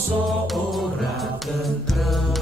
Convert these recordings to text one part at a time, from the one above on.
rumangsa ora tentrem.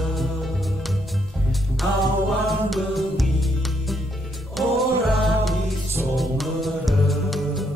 Awan bengi ora iso merem.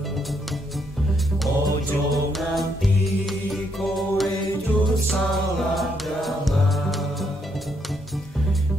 Ojo nganti kowe jur salah dalan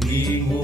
bingung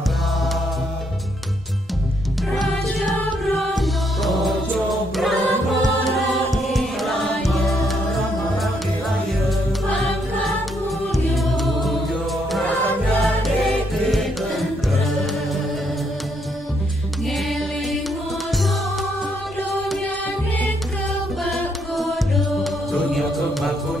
دنیا تو مکن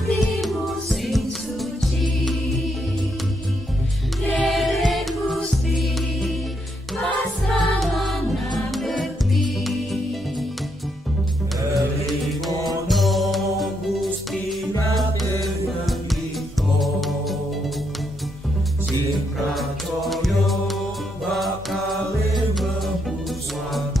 one.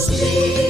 sleep.